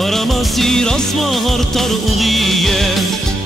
Ուրախասիր ասմահարտար ուղի է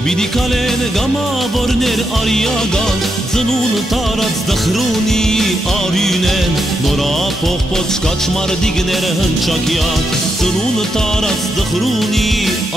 Բիդի կալեն գամավորներ արիագան Ձնուն տարած դխրունի արյունեն Նորա պողպոց կաչմար դիգներ հնչակյան Ձնուն տարած դխրունի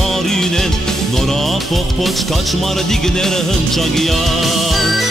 արյունեն Նորա պողպոց կաչմար դիգներ հնչակյան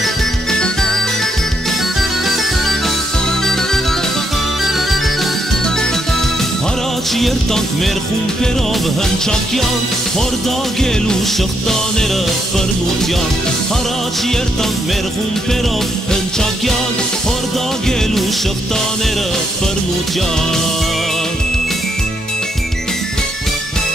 առաջ երտանք մեր խումբերով հնչակյան Հորդագելու շղտաները բրնության Առաջ երտանք մեր խումբերով հնչակյան Հորդագելու շղտաները բրնության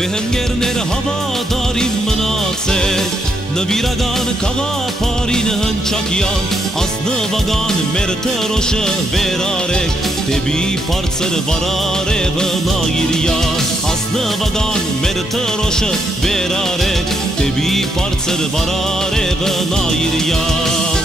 Վեհնգերներ հավադարիմ մնացեք Նվիրագան կաղապարին հնչակյան Ազնվագան մեր թրոշը վերարեք Դեպի պարծր վարարևը նագիրյան Ազնվագան մեր թրոշը վերարեք Դեպի պարծր վարարևը նագիրյան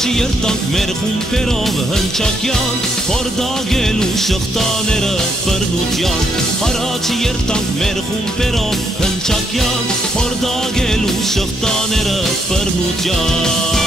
առաջ երտանք մեր խումբերով հնչակյան Խորդագելու շղտաները բրնության Առաջ երտանք մեր խումբերով հնչակյան Խորդագելու շղտաները բրնության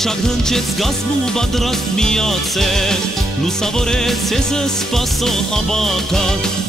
Հնչակ հնչեց գազն ու բադրաստ միացեք Լուսավորեց եզը սպասո աբակա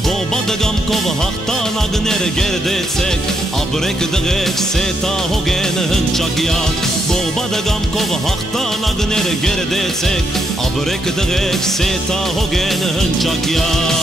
Բոբա դգամքով հաղթանագներ գերդեցեք Աբրեք դղեք սետա հոգեն հնչակյան Բոբա դգամքով հաղթանագներ գերդեցեք Աբրեք դղեք սետա հոգեն հնչակյան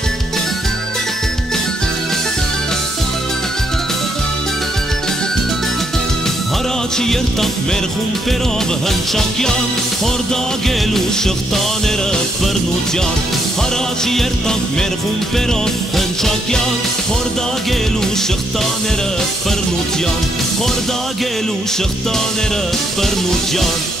առաջ երտանք մեր խումբերով հնչակյան Հորդագելու շղտաները բրնության Առաջ երտանք մեր խումբերով հնչակյան Հորդագելու շղտաները բրնության Հորդագելու շղտաները բրնության